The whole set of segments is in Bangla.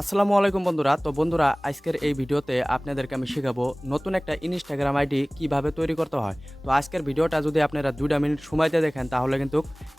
আসসালামু আলাইকুম বন্ধুরা। তো বন্ধুরা, আজকের এই ভিডিওতে আপনাদেরকে আমি শেখাবো নতুন একটা ইনস্টাগ্রাম আইডি কীভাবে তৈরি করতে হয়। তো আজকের ভিডিওটা যদি আপনারা দুইটা মিনিট সময়তে দেখেন, তাহলে কিন্তু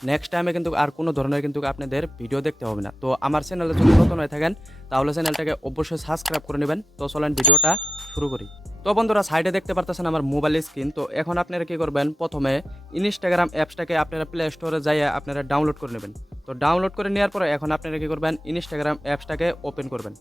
নেক্সট টাইমে কিন্তু আর কোনো ধরনের কিন্তু আপনাদের ভিডিও দেখতে হবে না। তো আমার চ্যানেলে যদি নতুন হয়ে থাকেন, তাহলে চ্যানেলটাকে অবশ্যই সাবস্ক্রাইব করে নেবেন। তো চলেন ভিডিওটা শুরু করি। তো বন্ধুরা সাইডে দেখতে পারতেছেন আমার মোবাইল স্ক্রিন তো এখন আপনারা কি করবেন? প্রথমে ইনস্টাগ্রাম অ্যাপসটাকে আপনারা প্লে স্টোরে যাইয়ে আপনারা ডাউনলোড করে নেবেন। তো ডাউনলোড করে নেওয়ার পরে এখন আপনারা কি করবেন? ইনস্টাগ্রাম অ্যাপসটাকে ওপেন করবেন।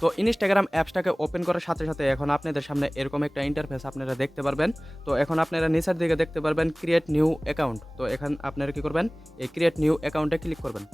তো ইনস্টাগ্রাম অ্যাপসটাকে ওপেন করার সাথে সাথে এখন আপনাদের সামনে এরকম একটা ইন্টারফেস আপনারা দেখতে পারবেন। তো এখন আপনারা নিচের দিকে দেখতে পারবেন ক্রিয়েট নিউ অ্যাকাউন্ট তো এখন আপনারা কি করবেন? এই ক্রিয়েট নিউ অ্যাকাউন্টে ক্লিক করবেন।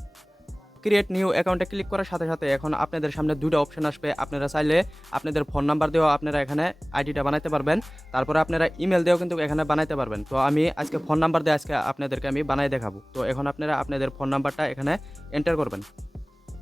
ক্রিয়েট নিউ অ্যাকাউন্টে ক্লিক করার সাথে সাথে এখন আপনাদের সামনে দুটো অপশন আসবে। আপনারা চাইলে আপনাদের ফোন নাম্বার দিয়েও আপনারা এখানে আইডিটা বানাইতে পারবেন। তারপরে আপনারা ইমেল দিয়েও কিন্তু এখানে বানাইতে পারবেন। তো আমি আজকে ফোন নাম্বার দিয়ে আজকে আপনাদেরকে আমি বানাই দেখাবো। তো এখন আপনারা আপনাদের ফোন নাম্বারটা এখানে এন্টার করবেন।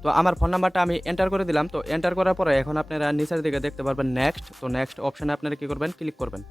তো আমার ফোন নাম্বারটা আমি এন্টার করে দিলাম। তো এন্টার করার পরে এখন আপনারা নিচের দিকে দেখতে পারবেন নেক্সট তো নেক্সট অপশানে আপনারা কী করবেন? ক্লিক করবেন।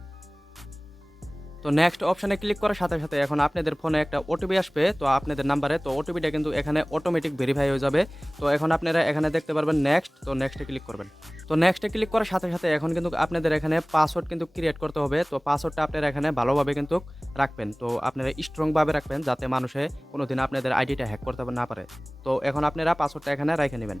তো নেক্সট অপশানে ক্লিক করার সাথে সাথে এখন আপনাদের ফোনে একটা ওটিপি আসবে, তো আপনাদের নাম্বারে তো ওটিপিটা কিন্তু এখানে অটোমেটিক ভেরিফাই হয়ে যাবে। তো এখন আপনারা এখানে দেখতে পারবেন নেক্সট তো নেক্সটে ক্লিক করবেন। তো নেক্সটে ক্লিক করার সাথে সাথে এখন কিন্তু আপনাদের এখানে পাসওয়ার্ড কিন্তু ক্রিয়েট করতে হবে, তো পাসওয়ার্ডটা আপনারা এখানে ভালোভাবে কিন্তু রাখবেন। তো আপনারা স্ট্রংভাবে রাখবেন, যাতে মানুষে কোনোদিন আপনাদের আইডিটা হ্যাক করতে না পারে। তো এখন আপনারা পাসওয়ার্ডটা এখানে রেখে নেবেন।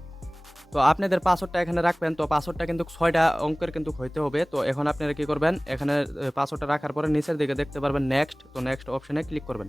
তো আপনাদের পাসওয়ার্ডটা এখানে রাখবেন, তো পাসওয়ার্ডটা কিন্তু ছয়টা অঙ্কের কিন্তু হইতে হবে। তো এখন আপনারা কি করবেন, এখানে পাসওয়ার্ডটা রাখার পরে নিচের দিকে দেখতে পারবেন নেক্সট তো নেক্সট অপশনে ক্লিক করবেন।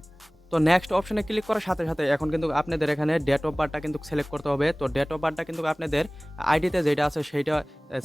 তো নেক্সট অপশনে ক্লিক করার সাথে সাথে এখন কিন্তু আপনাদের এখানে ডেট অফ বার্থটা কিন্তু সিলেক্ট করতে হবে। তো ডেট অফ বার্থটা কিন্তু আপনাদের আইডিতে যেটা আছে সেইটা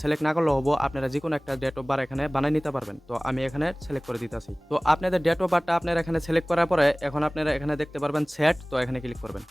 সিলেক্ট না করলেও হব, আপনারা যে কোনো একটা ডেট অফ বার্থ এখানে বানিয়ে নিতে পারবেন। তো আমি এখানে সিলেক্ট করে দিতেছি। তো আপনাদের ডেট অফ বার্থটা আপনারা এখানে সিলেক্ট করার পরে এখন আপনারা এখানে দেখতে পারবেন সেট তো এখানে ক্লিক করবেন।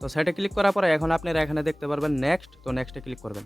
তো সেটা ক্লিক করার পরে এখন আপনারা এখানে দেখতে পারবেন নেক্সট তো নেক্সটে ক্লিক করবেন।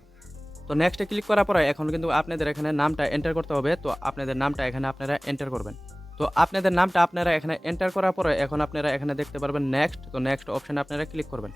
তো নেক্সটে ক্লিক করার পরে এখন কিন্তু আপনাদের এখানে নামটা এন্টার করতে হবে, তো আপনাদের নামটা এখানে আপনারা এন্টার করবেন। তো আপনাদের নামটা আপনারা এখানে এন্টার করার পরে এখন আপনারা এখানে দেখতে পারবেন নেক্সট তো নেক্সট অপশানে আপনারা ক্লিক করবেন।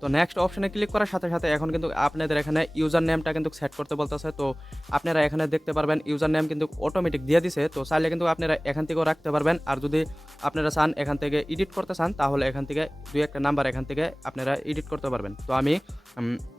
তো নেক্সট অপশানে ক্লিক করার সাথে সাথে এখন কিন্তু আপনাদের এখানে ইউজার নেমটা কিন্তু সেট করতে বলতেছে। তো আপনারা এখানে দেখতে পারবেন ইউজার নেম কিন্তু অটোমেটিক দিয়ে দিছে। তো চাইলে কিন্তু আপনারা এখান থেকেও রাখতে পারবেন। আর যদি আপনারা চান এখান থেকে এডিট করতে চান, তাহলে এখান থেকে দুই একটা নাম্বার এখান থেকে আপনারা এডিট করতে পারবেন। তো আমি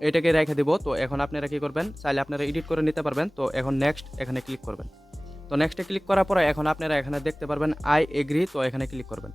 এটাকে রেখে দিব। তো এখন আপনারা কি করবেন? চাইলে আপনারা এডিট করে নিতে পারবেন। তো এখন নেক্সট এখানে ক্লিক করবেন। তো নেক্সটে ক্লিক করার পরে এখন আপনারা এখানে দেখতে পারবেন আই এগ্রি তো এখানে ক্লিক করবেন।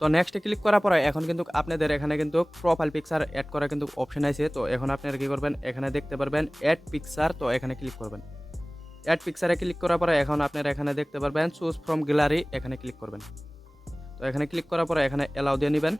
তো নেক্সটে ক্লিক করার পরে এখন কিন্তু আপনাদের এখানে কিন্তু প্রোফাইল পিকচার অ্যাড করা কিন্তু অপশন আছে। তো এখন আপনারা কী করবেন, এখানে দেখতে পারবেন অ্যাড পিকচার তো এখানে ক্লিক করবেন। অ্যাড পিকচারে ক্লিক করার পরে এখন আপনারা এখানে দেখতে পারবেন চুজ ফ্রম গ্যালারি এখানে ক্লিক করবেন। তো এখানে ক্লিক করার পরে এখানে অ্যালাউ দিয়ে নেবেন।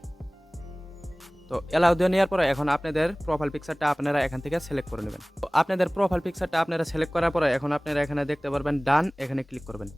তো অ্যালাউ দিয়ে নেওয়ার পরে এখন আপনাদের প্রোফাইল পিকচারটা আপনারা এখান থেকে সিলেক্ট করে নেবেন। তো আপনাদের প্রোফাইল পিকচারটা আপনারা সিলেক্ট করার পরে এখন আপনারা এখানে দেখতে পারবেন ডান এখানে ক্লিক করবেন।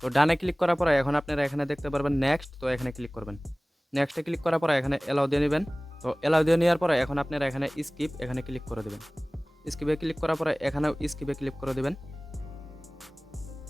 তো ডানে ক্লিক করার পরে এখন আপনারা এখানে দেখতে পারবেন নেক্সট তো এখানে ক্লিক করবেন। নেক্সটে ক্লিক করার পরে এখানে অ্যালাউ দিয়ে নেবেন। তো অ্যালাউ দিয়ে নেওয়ার পরে এখন আপনারা এখানে স্কিপ এখানে ক্লিক করে দেবেন। স্কিপে ক্লিক করার পরে এখানেও স্কিপে ক্লিক করে দেবেন।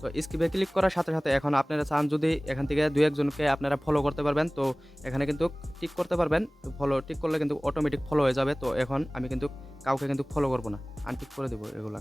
তো স্কিপে ক্লিক করার সাথে সাথে এখন আপনারা চান যদি এখান থেকে দু একজনকে আপনারা ফলো করতে পারবেন, তো এখানে কিন্তু টিক করতে পারবেন। তো ফলো টিক করলে কিন্তু অটোমেটিক ফলো হয়ে যাবে। তো এখন আমি কিন্তু কাউকে কিন্তু ফলো করব না। আনটিক করে দেবো এগুলা।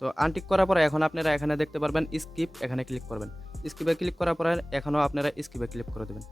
তো আনটিক করার পরে এখন আপনারা এখানে দেখতে পারবেন স্কিপ এখানে ক্লিক করবেন। স্কিপে ক্লিক করার পরে এখনও আপনারা স্কিপে ক্লিক করে দেবেন।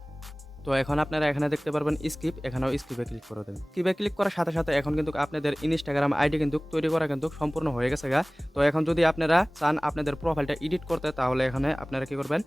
তো এখন আপনারা এখানে দেখতে পারবেন স্কিপ এখানেও স্কিপে ক্লিক করে দেবেন। স্কিপে ক্লিক করার সাথে সাথে এখন কিন্তু আপনাদের ইনস্টাগ্রাম আইডি কিন্তু তৈরি করা কিন্তু সম্পূর্ণ হয়ে গেছে গা। তো এখন যদি আপনারা চান আপনাদের প্রোফাইলটা এডিট করতে, তাহলে এখানে আপনারা কী করবেন?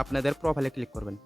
আপনাদের প্রোফাইলে ক্লিক করবেন।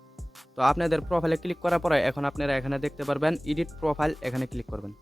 তো আপনাদের প্রোফাইলে ক্লিক করার পরে এখন আপনারা এখানে দেখতে পারবেন এডিট প্রোফাইল এখানে ক্লিক করবেন।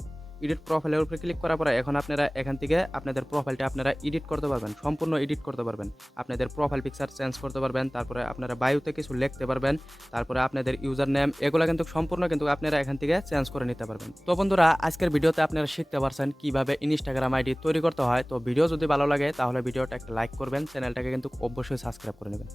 এডিট প্রোফাইলের উপরে ক্লিক করার পরে এখন আপনারা এখান থেকে আপনাদের প্রোফাইলটা আপনারা এডিট করতে পারবেন, সম্পূর্ণ এডিট করতে পারবেন। আপনাদের প্রোফাইল পিকচার চেঞ্জ করতে পারবেন, তারপরে আপনারা বায়ুতে কিছু লিখতে পারবেন, তারপরে আপনাদের ইউজার নেম এগুলো কিন্তু সম্পূর্ণ কিন্তু আপনারা এখান থেকে চেঞ্জ করে নিতে পারবেন। তো বন্ধুরা, আজকের ভিডিওতে আপনারা শিখতে পারছেন কীভাবে ইনস্টাগ্রাম আইডি তৈরি করতে হয়। তো ভিডিও যদি ভালো লাগে, তাহলে ভিডিওটা একটা লাইক করবেন চ্যানেলটাকে কিন্তু অবশ্যই সাবস্ক্রাইব করে নেবেন।